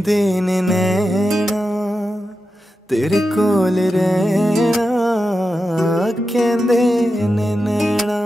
ਕਹਿੰਦੇ ਨੇ ਨੈਣਾ, ਤੇਰੇ ਕੋਲ ਰਹਿਣਾ। ਕਹਿੰਦੇ ਨੇ ਨੈਣਾ,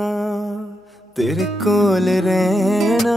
ਤੇਰੇ ਕੋਲ ਰਹਿਣਾ।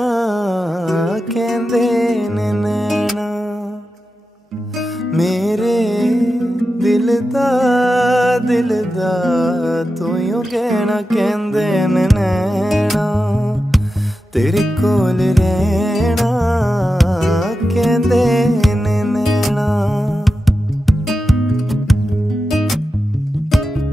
ਕਹਿੰਦੇ ਨੇ ਨੈਣਾ, ਮੇਰੇ ਦਿਲ ਦਾ ਦਿਲ ਦਾ ਤੂੰ ਯੋ ਕਹਿਣਾ ਕਹਿੰਦੇ ਨੇ ਨੈਣਾ, ਤੇਰੇ ਕੋਲ ਰਹਿਣਾ।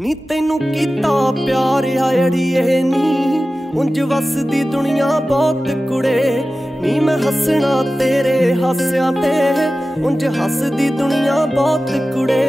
ਨੀ ਤੈਨੂੰ ਕੀਤਾ ਪਿਆਰ ਆ ਅੜੀਏ ਨੀ। ਉਂਝ ਵਸਦੀ ਦੁਨੀਆ ਬਹੁਤ ਕੁੜੇ। ਨੀ ਮੈਂ ਹੱਸਣਾ ਤੇਰੇ, ਹਾਸਿਆਂ ਤੇ ਉਂਝ ਹੱਸਦੀ ਦੁਨੀਆ ਬਹੁਤ ਕੁੜੇ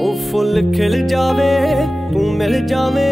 ਉਹ ਫੁੱਲ ਖਿਲ ਜਾਵੇ, ਤੂੰ ਮਿਲ ਜਾਵੇ।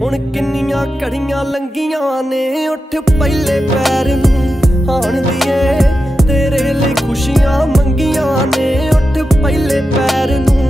ਹੁਣ ਕਿੰਨੀਆਂ ਕੜੀਆਂ ਲੰਗੀਆਂ ਨੇ, ਉੱਠ ਪਹਿਲੇ ਪੈਰ ਨੂੰ ਹਾਣ ਦੀਏ ਤੇਰੇ ਲਈ ਖੁਸ਼ੀਆਂ ਮੰਗੀਆਂ ਨੇ, ਉੱਠ ਪਹਿਲੇ ਪੈਰ ਨੂੰ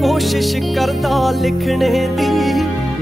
ਕੋਸ਼ਿਸ਼ ਕਰਦਾ ਲਿਖਣੇ ਦੀ।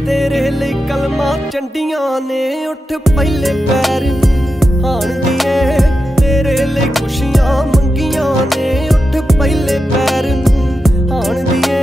ਤੇਰੇ ਲਈ ਕਲਮਾਂ ਚੰਡੀਆਂ ਨੇ ਉੱਠ ਪਹਿਲੇ ਪੈਰ ਨੂੰ ਹਾਣ ਦੀਏ ਤੇਰੇ ਲਈ ਖੁਸ਼ੀਆਂ ਮੰਗੀਆਂ ਨੇ ਉੱਠ ਪਹਿਲੇ ਪੈਰ ਨੂੰ ਹਾਣ ਦੀਏ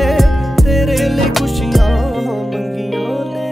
ਤੇਰੇ ਲਈ ਖੁਸ਼ੀਆਂ ਮੰਗੀਆਂ ਨੇ।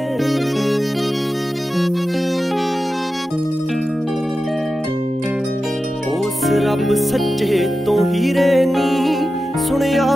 ਉਸ ਰੱਬ ਸੱਚੇ ਤੋਂ ਹੀਰੇ ਨੀ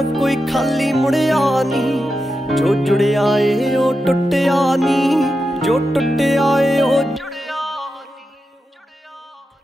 ਕੋਈ ਖਾਲੀ ਮੁੜਿਆ ਨੀ ਜੋ ਜੁੜਿਆ ਏ, ਉਹ ਟੁੱਟਿਆ ਨੀ ਜੋ ਟੁੱਟਿਆ ਏ, ਉਹ ਜੁੜਿਆ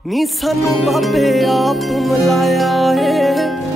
ਨੀ ਸਾਨੂੰ ਬਾਬੇ ਆਪ ਮਿਲਾਇਆ ਏ।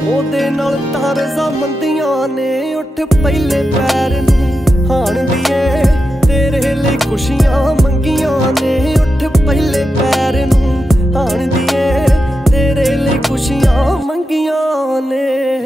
ਉਹਦੇ ਨਾਲ ਤਾਂ ਰਜ਼ਾ ਮੰਦੀਆਂ ਨੇ। ਉੱਠ ਪਹਿਲੇ ਪੈਰ ਨੂੰ ਹਾਣ ਦੀਏ ਤੇਰੇ ਲਈ ਖੁਸ਼ੀਆਂ ਮੰਗੀਆਂ ਨੇ। ਉੱਠ ਪਹਿਲੇ ਪੈਰ ਨੂੰ ਹਾਣ ਦੀਏ ਤੇਰੇ ਲਈ ਖੁਸ਼ੀਆਂ ਮੰਗੀਆਂ ਨੇ।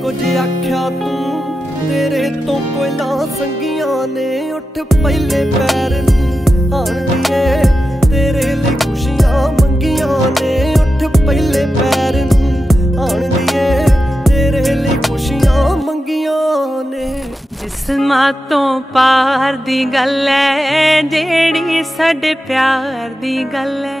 ਤੇਰੇ ਤੋਂ ਕੋਈ ਨਾ ਸੰਗੀਆਂ ਨੇ ਉੱਠ ਪਹਿਲੇ ਪੈਰ ਨੂੰ ਹਾਣ ਦੀਏ ਤੇਰੇ ਲਈ ਖੁਸ਼ੀਆਂ ਮੰਗੀਆਂ ਨੇ ਉੱਠ ਪਹਿਲੇ ਪੈਰ ਨੂੰ ਹਾਣ ਦੀਏ ਤੇਰੇ ਲਈ ਖੁਸ਼ੀਆਂ ਮੰਗੀਆਂ ਨੇ। ਜਿਸਮਾਂ ਤੋਂ ਪਾਰ ਦੀ ਗੱਲ ਐ, ਜਿਹੜੀ ਸਾਡੇ ਪਿਆਰ ਦੀ ਗੱਲ ਐ।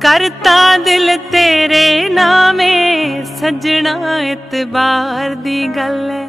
ਕਰਤਾ ਦਿਲ ਤੇਰੇ ਨਾਮੇ ਸਜਣਾ ਇਤਬਾਰ ਦੀ ਗੱਲ ਐ।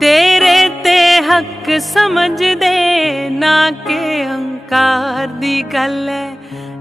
ਤੇਰੇ ਤੇ ਹੱਕ ਸਮਝਦੇ ਨਾ ਕਿ ਹੰਕਾਰ ਦੀ ਗੱਲ ਐ,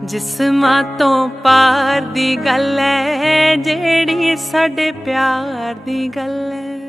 ਜਿਸਮਾਂ ਤੋਂ ਪਾਰ ਦੀ ਗੱਲ ਐ, ਜਿਹੜੀ ਸਾਡੇ ਪਿਆਰ ਦੀ ਗੱਲ ਐ।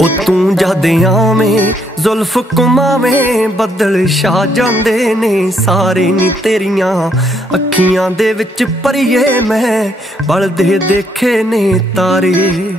ਉਹ ਤੂੰ ਜਦ ਆਵੇਂ ਜ਼ੁਲਫ ਕੁਮਾਵੇਂ ਬੱਦਲ ਛਾ ਜਾਂਦੇ ਨੇ ਸਾਰੇ ਨੀ ਤੇਰੀਆਂ ਅੱਖੀਆਂ ਦੇ ਵਿੱਚ ਪਰੀਏ ਮੈਂ, ਬਲਦੇ ਦੇਖੇ ਨੇ ਤਾਰੇ।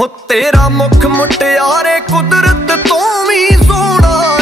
ਹੋ ਤੇਰਾ ਮੁਖ ਮੁਟਿਆਰੇ ਕੁਦਰਤ ਤੋਂ ਵੀ ਸੋਹਣਾ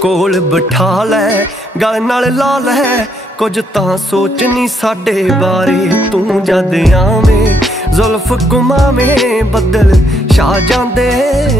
ਕੋਲ ਬਿਠਾ ਲੈ ਗਲ ਨਾਲ ਲਾ ਲੈ। ਕੁਝ ਤਾਂ ਸੋਚ ਨਹੀਂ ਸਾਡੇ ਬਾਰੇ, ਤੂੰ ਜਦ ਆਵੇਂ, ਜ਼ੁਲਫ ਗੁਮਾਵੇਂ ਬੱਦਲ ਛਾ ਜਾਂਦੇ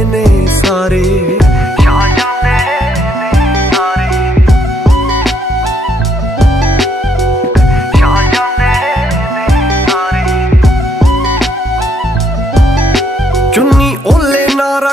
ਨੇ ਸਾਰੇ।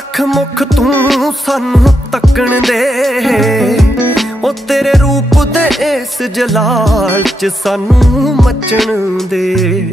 ਰੱਖ ਮੁਖ ਤੂੰ ਸਾਨੂੰ ਤੱਕਣ ਦੇ। ਉਹ ਤੇਰੇ ਰੂਪ ਦੇ ਇਸ ਜਲਾਲ ਚ ਸਾਨੂੰ ਮੱਚਣ ਦੇ।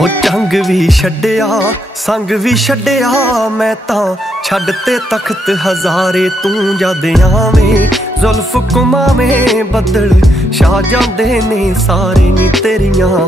ਉਹ ਚੰਗ ਵੀ ਛੱਡਿਆ, ਸੰਗ ਵੀ ਛੱਡਿਆ, ਮੈਂ ਤਾਂ ਛੱਡ ਤੇ ਤਖਤ ਹਜ਼ਾਰੇ ਤੂੰ ਜਦ ਆਵੇਂ। ਜ਼ੁਲਫ ਕੁਮਾਵੇਂ ਬੱਦਲ ਛਾ ਜਾਂਦੇ ਨੇ ਸਾਰੇ ਨੀ ਤੇਰੀਆਂ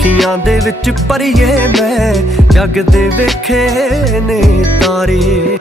ਅੱਖੀਆਂ ਦੇ ਵਿੱਚ ਪਰੀਏ ਮੈਂ, ਜਗ ਦੇ ਵੇਖੇ ਨੇ ਤਾਰੇ।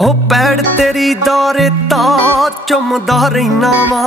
ਉਹ ਪੈੜ ਤੇਰੀ ਦੌਰੇ ਤਾਂ ਚੁੰਮਦਾ ਰਹਿਣਾ ਵਾ।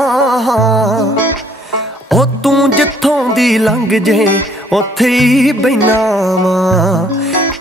ਉਹ ਤੂੰ ਜਿੱਥੋਂ ਦੀ ਲੰਘ ਜੇ, ਉੱਥੇ ਹੀ ਬੈਨਾ ਵਾ।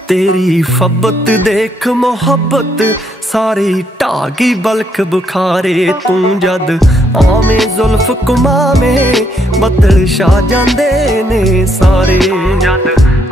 ਤੇਰੀ ਫੱਬਤ ਦੇਖ ਮੁਹੱਬਤ, ਸਾਰੀ ਢਾਗੀ ਬਲਖ ਬੁਖਾਰੇ ਤੂੰ ਜਦ ਆਵੇਂ ਜ਼ੁਲਫ ਕੁਮਾਵੇਂ ਬੱਦਲ ਛਾ ਜਾਂਦੇ ਨੇ ਸਾਰੇ।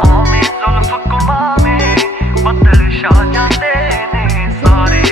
ਆਵੇਂ ਜ਼ੁਲਫ ਕੁਮਾਵੇਂ ਬੱਦਲ ਛਾ ਜਾਂਦੇ ਨੇ ਸਾਰੇ।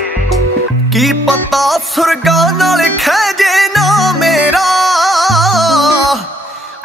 ਕੀ ਪਤਾ ਸੁਰਗਾਂ ਨਾਲ ਖੈਜੇ ਨਾ ਮੇਰਾ?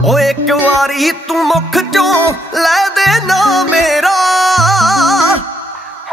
ਓ ਇੱਕ ਵਾਰੀ ਤੂੰ ਮੁਖ ਚੋਂ ਲੈ ਦੇ ਨਾ ਮੇਰਾ।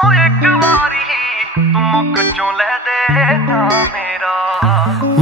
ਓ ਇੱਕ ਵਾਰੀ ਤੂੰ ਮੁਖ ਚੋਂ ਲੈ ਦੇ ਨਾ ਮੇਰਾ।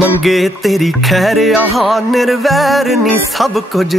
ਮੰਗੇ ਤੇਰੀ ਖੈਰ, ਆਹ ਨਿਰਵੈਰ ਨਹੀਂ ਸਭ ਕੁਝ।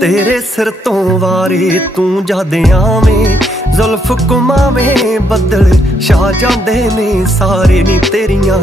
ਤੇਰੇ ਸਿਰ ਤੋਂ ਵਾਰੇ ਤੂੰ ਜਦ ਆਵੇਂ, ਜ਼ੁਲਫ ਕੁਮਾਵੇਂ ਬੱਦਲ ਛਾ ਜਾਂਦੇ ਨੇ ਸਾਰੇ ਨੀ ਤੇਰੀਆਂ।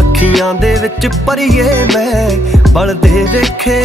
ਅੱਖੀਆਂ ਦੇ ਵਿੱਚ ਪਰੀਏ ਮੈਂ, ਬਲਦੇ ਵੇਖੇ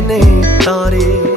ਨੇ ਤਾਰੇ।